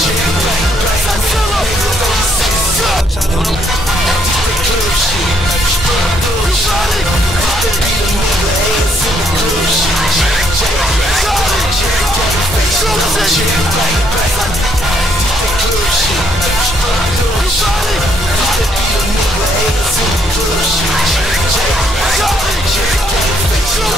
Shit.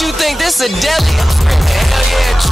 You think? This a deli? Hell yeah.